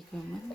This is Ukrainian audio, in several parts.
Скільки в мене?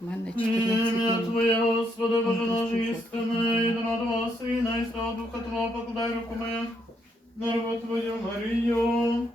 У мене 14 Ім'я. Твоє, Господи, Боже наш істини, і до Твого Сина, і слава Духа Твого, покладай руку моя, на руку Твою Марію,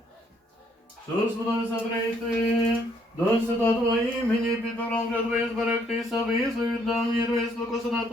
що Господи забрейти, до свята Твого імені, під для Твоє зберегти собі, свою давні Твої спокуси на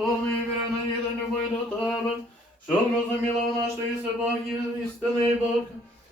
та любові до Тебе, щоб розуміла вона, що і Бог, і істинний Бог,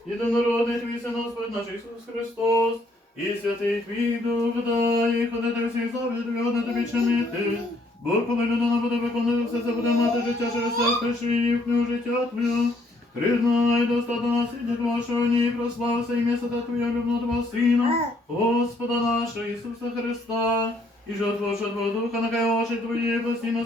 єдинородний Твій Син Господь наш Ісус Христос, і святий твій дух дай, ходити всіх заповідей, годи тобі чинити. Бо коли людина буде виконувати все це, буде мати життя через все, пиши її в книгу життя твоє. Признай достатньо наслідня Твого, що в ній прославився ім'я свята Твоя любного Твого Сина, Господа нашого Ісуса Христа, і що Твого, що Духа, нехай очі Твої постійно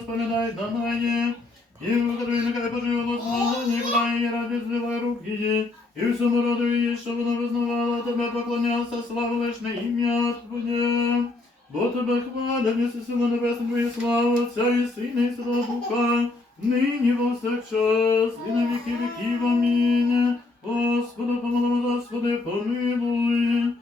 споглядають на неї. І Твої нехай поживило слава, ніколи її раді зливай рук її, і всьому роду її, щоб вона визнавала тебе, поклонялася, слава лишне ім'я Твоє. Бо тебе хвалять, і сила небесна Твої слава, Отця і Сина, і Святого Духа, нині повсякчас, і на віки віків. Амінь. Господи, помилуй, Господи, помилуй.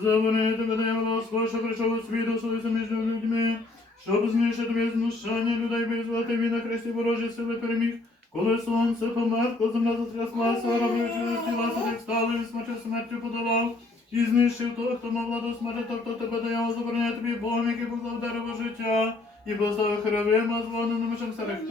Заборони тебе, Господь, що прийшов у світ, особливо між людьми, щоб знищити тобі знущання людей, визвати він на хресті ворожі сили переміг. Коли сонце померкло, земля затряслася, роблячи тіла сидих стали, і смертю смертю подавав, і знищив того, хто мав владу смерти, то хто тебе дає, забороняє тобі Богом, який поклав дерево життя, і поставив херовима, дзвоненим серед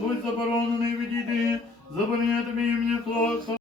будь заборонений відійди, забороняє тобі ім'я того,